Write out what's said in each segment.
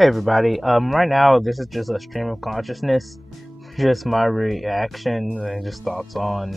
Hey everybody. Um, right now this is just a stream of consciousness, just my reactions and just thoughts on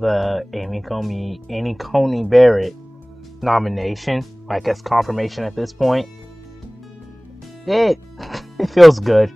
the Amy Coney Amy Coney Barrett nomination. Like as confirmation at this point. It it feels good.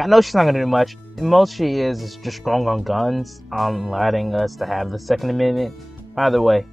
I know she's not gonna do much. Most she is is just strong on guns, on allowing us to have the Second Amendment. By the way,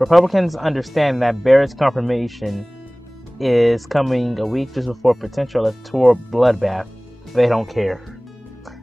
Republicans understand that Barrett's confirmation is coming a week just before potential electoral bloodbath. They don't care.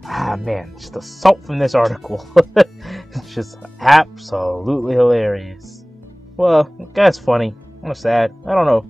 Ah man, just the salt from this article. it's just absolutely hilarious. Well, that's funny. I'm sad. I don't know.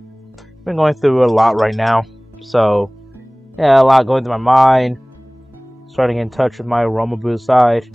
Been going through a lot right now. So yeah, a lot going through my mind. Starting in touch with my Romaboo side.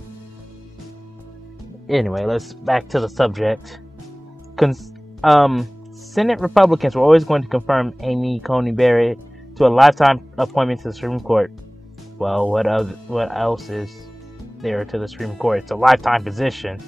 Anyway, let's back to the subject. Cons- um, Senate Republicans were always going to confirm Amy Coney Barrett to a lifetime appointment to the Supreme Court. Well, what other, what else is there to the Supreme Court? It's a lifetime position.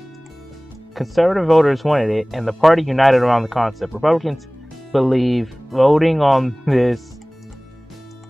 Conservative voters wanted it, and the party united around the concept. Republicans believe voting on this.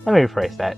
Let me rephrase that.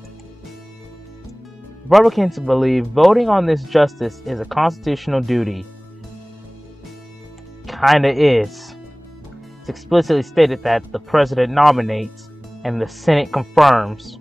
Republicans believe voting on this justice is a constitutional duty. Kinda is. It's explicitly stated that the president nominates and the Senate confirms.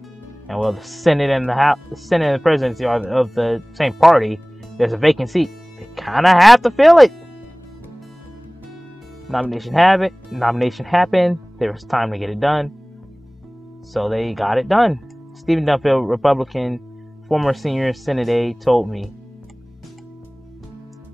And well, the Senate and the House, the Senate and the presidency are of the same party. There's a vacant seat. They kind of have to fill it. Nomination it. Nomination happened. There was time to get it done, so they got it done. Stephen Dunfield, Republican, former senior Senate aide, told me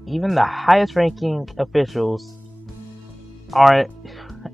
even the highest ranking officials aren't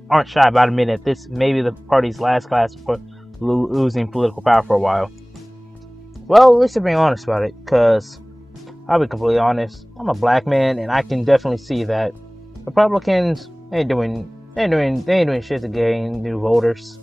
aren't shy about admitting that this may be the party's last class for losing political power for a while. Well, at least they're being honest about it, because I'll be completely honest. I'm a black man, and I can definitely see that Republicans ain't doing ain't doing they ain't doing shit to gain new voters.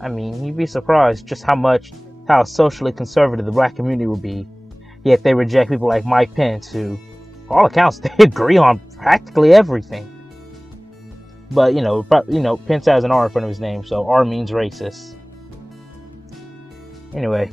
I mean, you'd be surprised just how much how socially conservative the black community would be. Yet they reject people like Mike Pence, who, for all accounts, they agree on practically everything. But you know, you know, Pence has an R in front of his name, so R means racist. Anyway,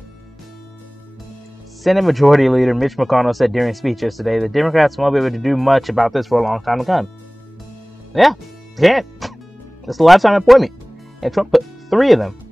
Senate Majority Leader Mitch McConnell said during speech yesterday that Democrats won't be able to do much about this for a long time to come. Yeah, can't. It's a lifetime appointment, and Trump put three of them.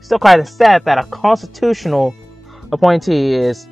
Still kind of sad that a constitutional appointee is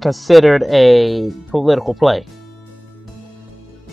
considered a political play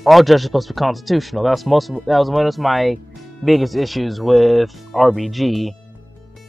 all judges are supposed to be constitutional. That's most. That was one of my biggest issues with RBG,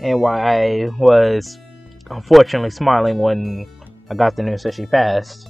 and why I was unfortunately smiling when I got the news that she passed.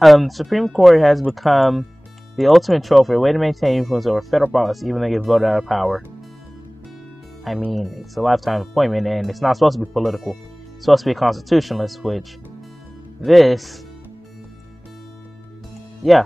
Um, Supreme Court has become the ultimate trophy, a way to maintain influence over federal policy, even though they get voted out of power. I mean, it's a lifetime appointment, and it's not supposed to be political. It's supposed to be constitutionalist, which this yeah.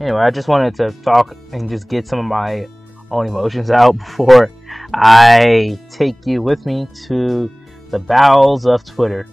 Anyway, I just wanted to talk and just get some of my own emotions out before I take you with me to the bowels of Twitter.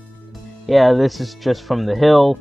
Yeah, this is just from the hill.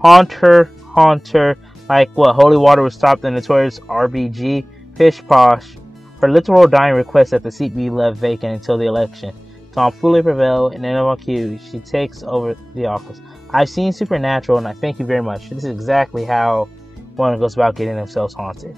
Haunter, Haunter, like what Holy Water was stopped in the notorious RBG, Pish Posh. Her literal dying request that the seat be left vacant until the election. Tom fully prevailed, prevail in NYQ. She takes over the office. I've seen Supernatural, and I thank you very much. This is exactly how one goes about getting themselves haunted.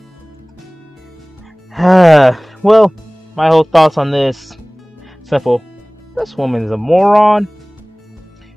well, my whole thoughts on this simple. This woman is a moron.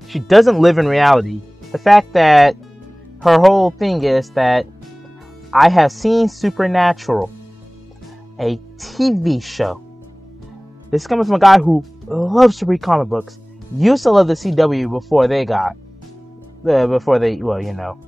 She doesn't live in reality. The fact that her whole thing is that I have seen Supernatural, a TV show. This is coming from a guy who loves to read comic books, used to love the CW before they got uh, before they, well, you know,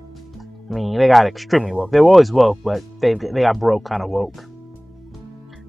I mean, they got extremely woke. They were always woke, but they they got broke kind of woke.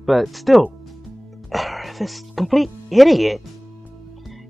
But still, this complete idiot.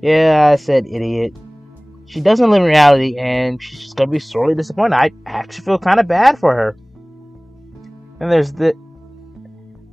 Yeah, I said idiot. She doesn't live in reality, and she's gonna be sorely disappointed. I actually feel kind of bad for her. And there's the,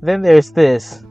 then there's this.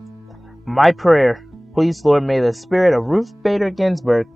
My prayer, please, Lord, may the spirit of Ruth Bader Ginsburg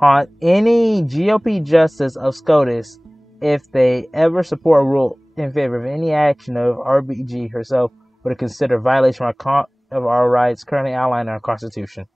haunt any GOP justice of SCOTUS if they ever support a rule in favor of any action of RBG herself would consider violation of our, of our rights currently outlined in our Constitution.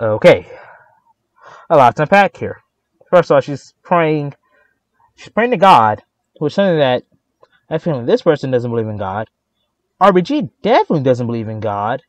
Okay, a lot to unpack here. First of all, she's praying, she's praying to God, which is something that I feel like this person doesn't believe in God. RBG definitely doesn't believe in God.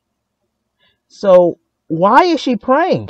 So why is she praying?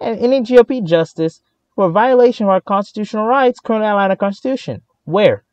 And any GOP justice for violation of our constitutional rights current the Constitution. Where?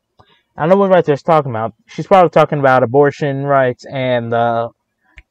I know what right there's talking about. She's probably talking about abortion rights and uh,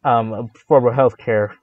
um, affordable health care.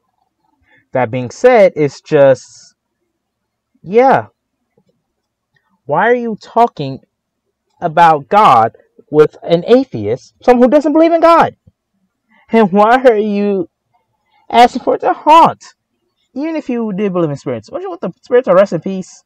That being said, it's just, yeah. Why are you talking about God with an atheist, someone who doesn't believe in God? And why are you asking for it to haunt? Even if you did believe in spirits, what you want the spirits to rest in peace?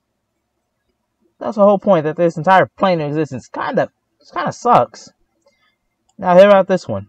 That's the whole point that this entire plane of existence kind of kind of sucks. Now hear about this one.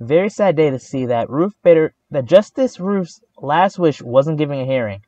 Very sad day to see that Ruth Bader that Justice Ruth's last wish wasn't giving a hearing.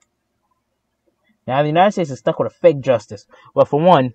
Now the United States is stuck with a fake justice. Well, for one,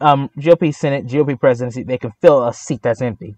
um, GOP Senate, GOP presidency, they can fill a seat that's empty.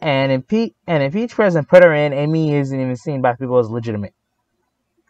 And impeach and impeach president put her in, Amy isn't even seen by people as legitimate.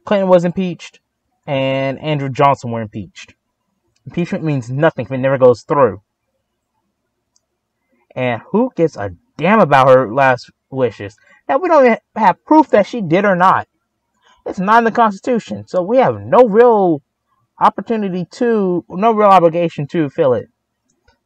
Clinton was impeached, and Andrew Johnson were impeached. Impeachment means nothing if it never goes through. And who gives a damn about her last wishes? Now we don't have proof that she did or not. It's not in the Constitution, so we have no real opportunity to, no real obligation to fill it.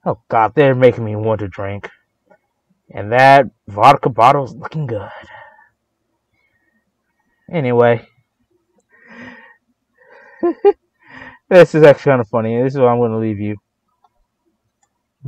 Oh God, they're making me want to drink. And that vodka bottle's looking good. Anyway. this is actually kind of funny. This is what I'm going to leave you.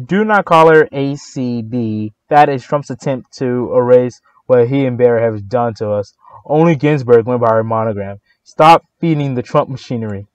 Do not call her ACB. That is Trump's attempt to erase what he and Barrett have done to us. Only Ginsburg went by her monogram. Stop feeding the Trump machinery.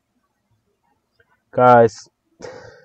Guys,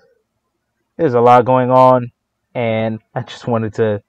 there's a lot going on, and I just wanted to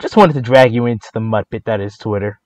just wanted to drag you into the mud pit that is Twitter.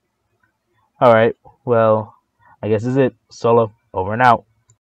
Alright, well, I guess is it. Solo, over and out.